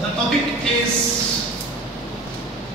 the topic is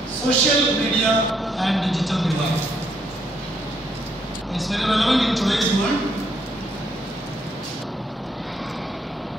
social media and digital divide. It's very relevant in today's world.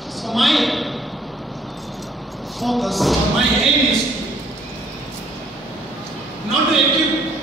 So my focus, or my aim is not to equip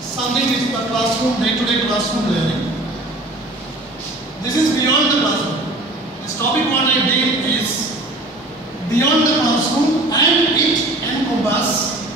something with the classroom, day-to-day classroom learning. This is beyond the classroom. This topic what I deal beyond the classroom and it encompasses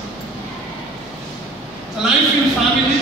the life in family,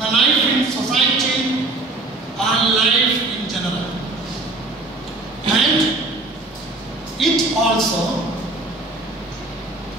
the life in society, and life in general. And it also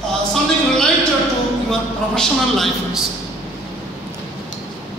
uh, something related to your professional life also.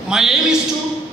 My aim is to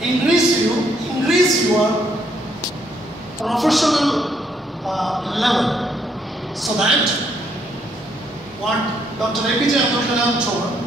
increase you, increase your professional uh, level so that what Dr. APJ Abdul Kalam told,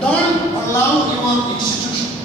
don't allow your institution.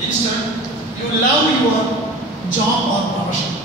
Instead, you love your job or profession.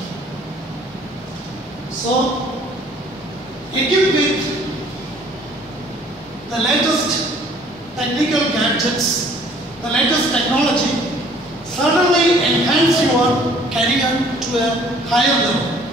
So, equipped with the latest technical gadgets, the latest technology, enhance your career to a higher level.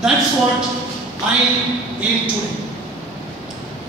That's what I aim today.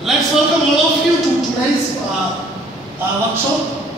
Let's welcome all of you to today's uh, uh, workshop.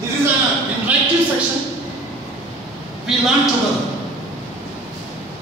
This is an interactive session. We learn together.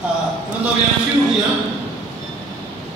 Uh, even though we are few here,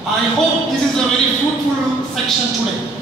I hope this is a very fruitful section today.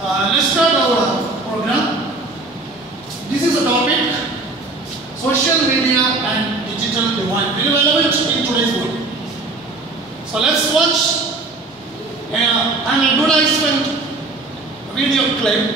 Uh, let's start our program. This is a topic social media and digital divide, very relevant in today's world. So let's watch uh, an advertisement video clip,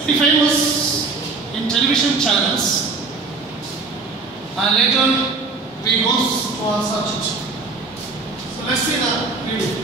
very famous in television channels. And later we go to our subject. So let's see the video.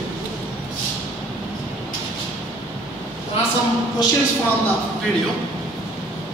There are some questions from the video.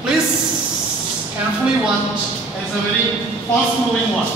Please watch. It's a very fast moving one.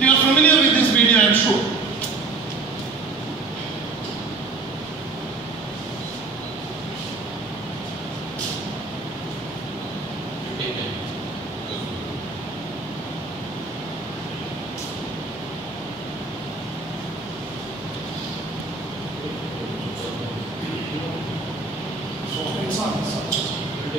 You are familiar with this video, I am sure.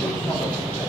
どうぞ。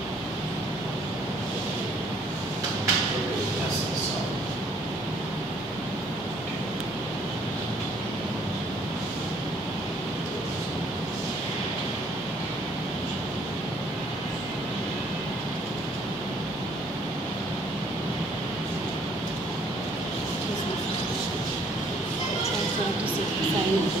三零四